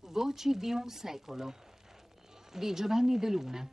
Voci di un secolo di Giovanni De Luna.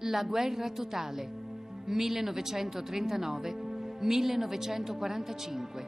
La guerra totale 1939-1945.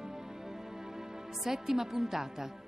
Settima puntata.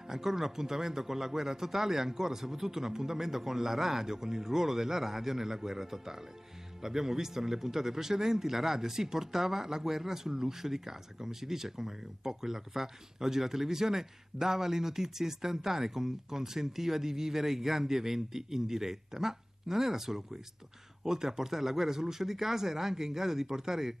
Ancora un appuntamento con la guerra totale e ancora soprattutto un appuntamento con la radio, con il ruolo della radio nella guerra totale. L'abbiamo visto nelle puntate precedenti, la radio si portava la guerra sull'uscio di casa, come si dice, come un po' quello che fa oggi la televisione, dava le notizie istantanee, con, consentiva di vivere i grandi eventi in diretta. Ma non era solo questo. Oltre a portare la guerra sull'uscio di casa, era anche in grado di portare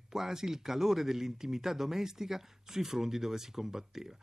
quasi il calore dell'intimità domestica sui fronti dove si combatteva.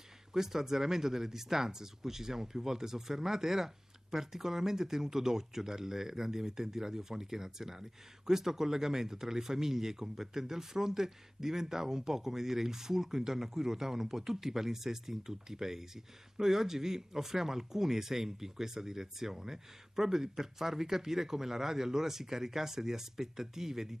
Questo azzeramento delle distanze, su cui ci siamo più volte soffermate, era particolarmente tenuto d'occhio dalle grandi emittenti radiofoniche nazionali. Questo collegamento tra le famiglie e i competenti al fronte diventava un po' come dire il fulcro intorno a cui ruotavano un po' tutti i palinsesti in tutti i paesi. Noi oggi vi offriamo alcuni esempi in questa direzione, proprio per farvi capire come la radio allora si caricasse di aspettative, di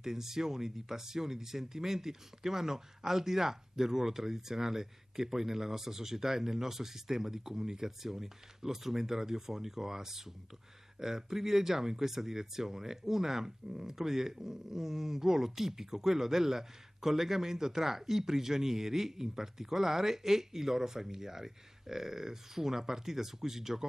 tensioni, di passioni, di sentimenti che vanno al di là del ruolo tradizionale che poi nella nostra società e nel nostro sistema di comunicazioni lo strumento radiofonico ha assunto. Eh, privilegiamo in questa direzione una, mm, dire, un, un ruolo tipico, quello del collegamento tra i prigionieri in particolare e i loro familiari. Eh, fu una partita su cui si giocò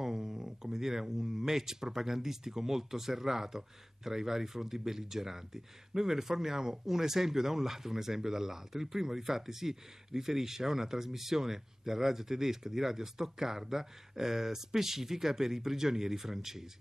un, dire, un, match propagandistico molto serrato tra i vari fronti belligeranti. Noi ve ne forniamo un esempio da un lato e un esempio dall'altro. Il primo, infatti, si riferisce a una trasmissione della radio tedesca di Radio Stoccarda eh, specifica per i prigionieri francesi.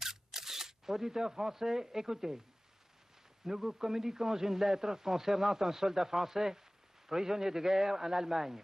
Auditeurs français, écoutez. Nous vous communiquons une lettre concernant un soldat français prisonnier de guerre en Allemagne.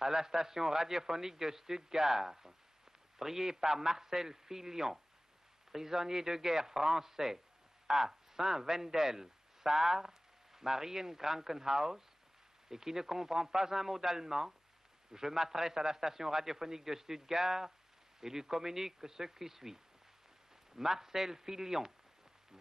À la station radiophonique de Stuttgart, prié par Marcel Filion, prisonnier de guerre français. À Saint-Wendel, Saar, Marienkrankenhaus, et qui ne comprend pas un mot d'allemand, je m'adresse à la station radiophonique de Stuttgart et lui communique ce qui suit. Marcel Filion,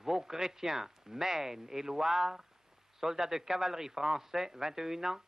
Vos chrétiens, Maine et Loire, soldat de cavalerie français, 21 ans,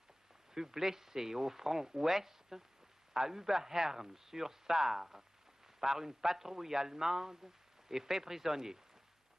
fut blessé au front ouest à Überhern sur Sarre par une patrouille allemande e fait prisonnier.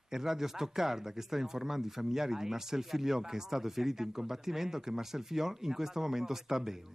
È Radio Stoccarda che sta informando i familiari di Marcel Fillon che è stato ferito in combattimento che Marcel Fillon in questo momento sta bene.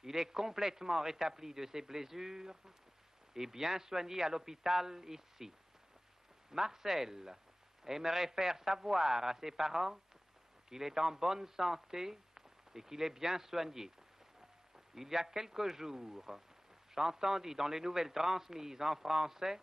Il est complètement rétabli de ses blessures et bien soigné à l'hôpital ici. Marcel aimerait faire savoir à ses parents qu'il est en bonne santé et qu'il est bien soigné. Il y a quelques jours, j'entendis dans les nouvelles transmises en français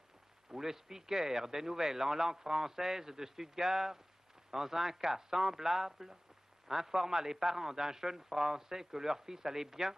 où le speaker des nouvelles en langue française de Stuttgart, dans un cas semblable, informa les parents d'un jeune Français que leur fils allait bien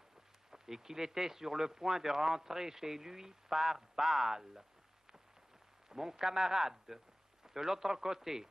et qu'il était sur le point de rentrer chez lui par balle. Mon camarade, de l'autre côté,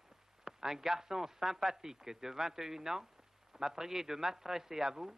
un garçon sympathique de 21 ans, m'a prié de m'adresser à vous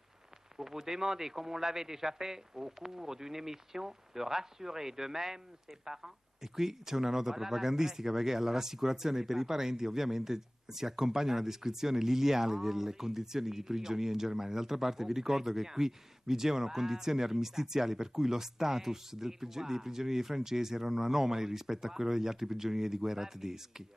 pour vous demander, comme on l'avait déjà fait au cours d'une émission, de rassurer de même ses parents E qui c'è una nota propagandistica perché alla rassicurazione per i parenti ovviamente si accompagna una descrizione liliale delle condizioni di prigionia in Germania. D'altra parte vi ricordo che qui vigevano condizioni armistiziali per cui lo status prigio- dei prigionieri francesi erano anomali rispetto a quello degli altri prigionieri di guerra tedeschi.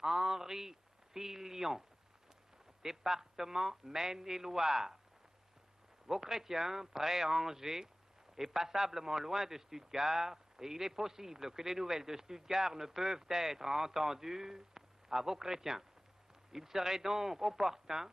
Henri Fillon, département Maine-et-Loire. Vos chrétiens, près Angers, est passablement loin de Stuttgart et il est possible que les nouvelles de Stuttgart ne peuvent être entendues à vos chrétiens. Il serait donc opportun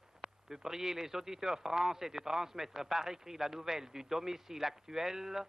de prier les auditeurs français de transmettre par écrit la nouvelle du domicile actuel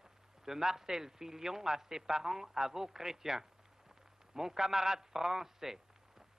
de Marcel Filion à ses parents, à vos chrétiens. Mon camarade français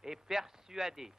est persuadé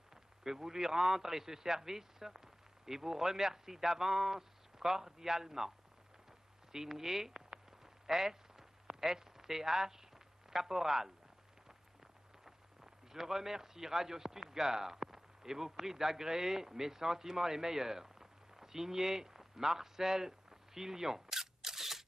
que vous lui rendrez ce service et vous remercie d'avance cordialement. Signé S. SCH Caporal. Je remercie Radio Stuttgart et vous prie d'agréer mes sentiments les meilleurs. Signé Marcel Filion.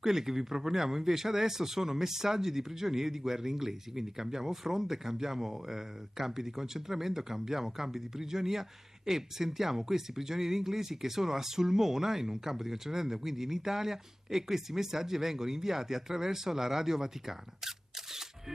Quelli che vi proponiamo invece adesso sono messaggi di prigionieri di guerra inglesi, quindi cambiamo fronte, cambiamo eh, campi di concentramento, cambiamo campi di prigionia e sentiamo questi prigionieri inglesi che sono a Sulmona, in un campo di concentramento, quindi in Italia, e questi messaggi vengono inviati attraverso la Radio Vaticana.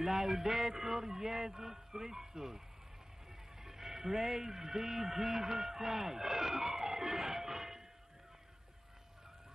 Laudetur Jesus Christus. Praise be Jesus Christ.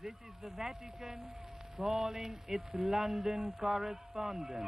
This is the Vatican calling its London correspondent.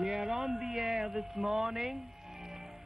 We are on the air this morning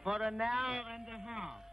for an hour and a half.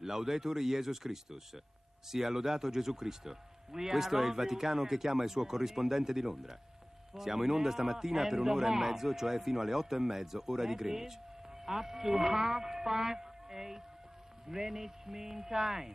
Laudetur Jesus Christus. Sia lodato Gesù Cristo. Questo è il Vaticano che chiama il suo corrispondente di Londra. Siamo in onda stamattina per un'ora e mezzo, cioè fino alle otto e mezzo, ora di Greenwich. Up to half past eight Greenwich Mean Time.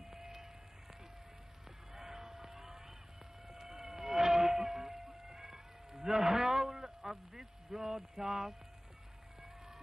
The whole of this broadcast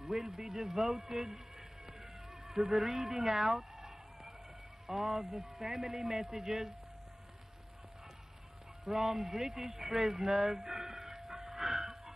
will be devoted to the reading out of the family messages from British prisoners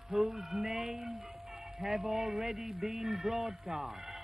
whose names have already been broadcast.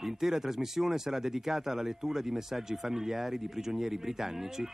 L'intera trasmissione sarà dedicata alla lettura di messaggi familiari di prigionieri britannici,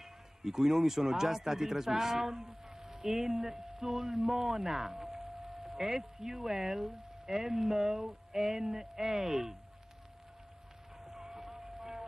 i cui nomi sono già stati trasmessi. in Sulmona. S-U-L-M-O-N-A.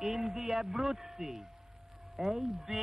In the Abruzzi. A-B-R-U-Z-Z-I.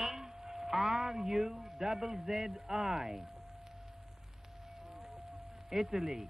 Italy.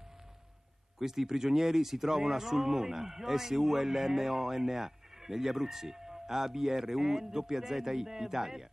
Questi prigionieri si trovano a Sulmona, S-U-L-M-O-N-A, negli Abruzzi, A-B-R-U-Z-Z-I, Italia.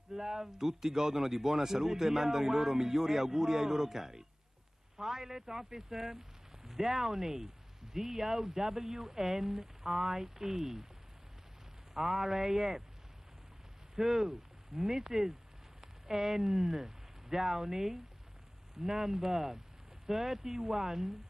Tutti godono di buona salute e mandano i loro migliori auguri ai loro cari. Pilot Officer Downey, D-O-W-N-I-E, R-A-F. To Mrs. N. Downey, number 31,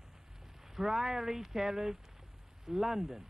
Priory Terrace, London.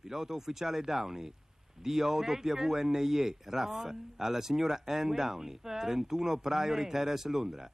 Pilota ufficiale Downey, D-O-W-N-I-E, RAF, alla signora Ann Downey, 31 Priory Terrace, Londra.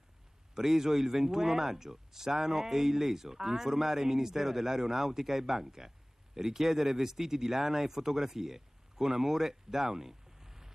Preso il 21 maggio, sano e illeso, informare il Ministero dell'Aeronautica e Banca. Richiedere vestiti di lana e fotografie. Con amore, Downey.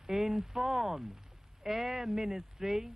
Inform Air Ministry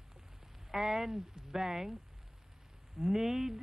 and Bank need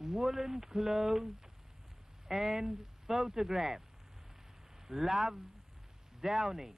woolen clothes and photographs. Love, Downey.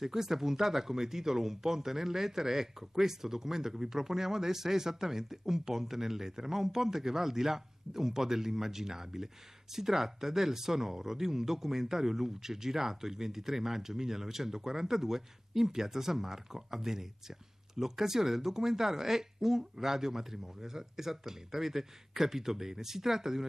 Se questa puntata ha come titolo Un ponte nell'etere, ecco, questo documento che vi proponiamo adesso è esattamente un ponte nell'etere, ma un ponte che va al di là un po' dell'immaginabile. Si tratta del sonoro di un documentario luce girato il 23 maggio 1942 in piazza San Marco a Venezia. L'occasione del documentario è un radiomatrimonio, esa- esattamente, avete capito bene. Si tratta di una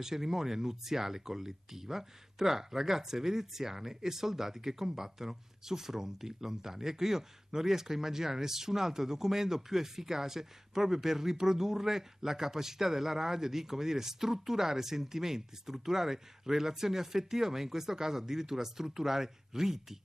cerimonia nuziale collettiva tra ragazze veneziane e soldati che combattono su fronti lontani. Ecco, io non riesco a immaginare nessun altro documento più efficace proprio per riprodurre la capacità della radio di, come dire, strutturare sentimenti, strutturare relazioni affettive, ma in questo caso addirittura strutturare riti.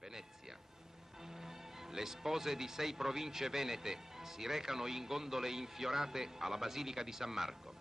Venezia. Le spose di sei province venete si recano in gondole infiorate alla Basilica di San Marco.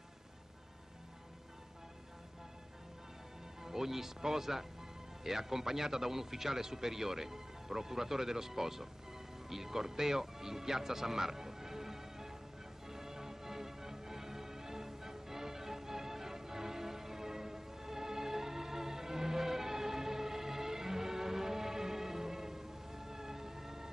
Ogni sposa è accompagnata da un ufficiale superiore, procuratore dello sposo. Il corteo in piazza San Marco.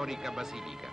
Storica basilica.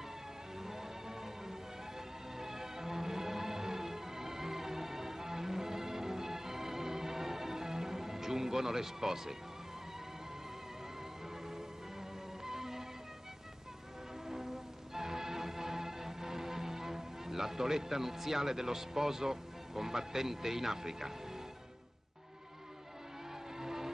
Giungono le spose. La toletta nuziale dello sposo combattente in Africa.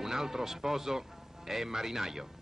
Un altro sposo è marinaio.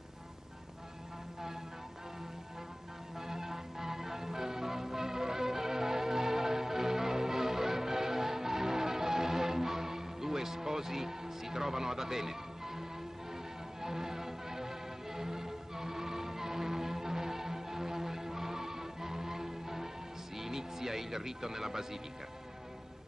Rito nella basilica.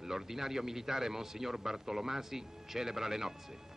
L'ordinario militare Monsignor Bartolomasi celebra le nozze.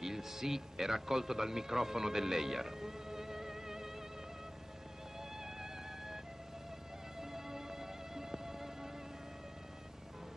Il sì è raccolto dal microfono dell'Eyar.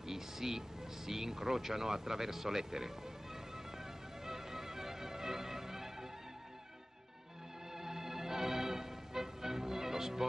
I sì si incrociano attraverso lettere.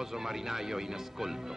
Sposo marinaio in ascolto.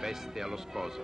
Feste allo sposo.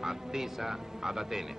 Attesa ad Atene.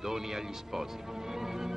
Doni agli sposi.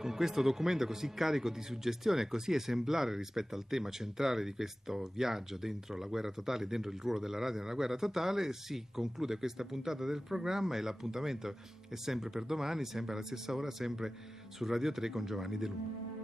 Con questo documento così carico di suggestione e così esemplare rispetto al tema centrale di questo viaggio dentro la guerra totale, dentro il ruolo della radio nella guerra totale, si conclude questa puntata del programma e l'appuntamento è sempre per domani, sempre alla stessa ora, sempre su Radio 3 con Giovanni De Luna.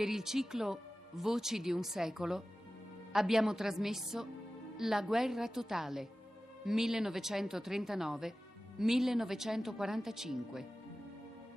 Per il ciclo Voci di un secolo abbiamo trasmesso La guerra totale 1939-1945.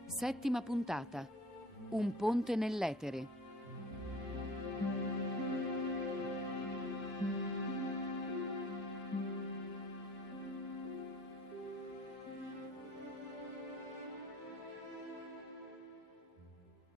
Settima puntata Un ponte nell'etere.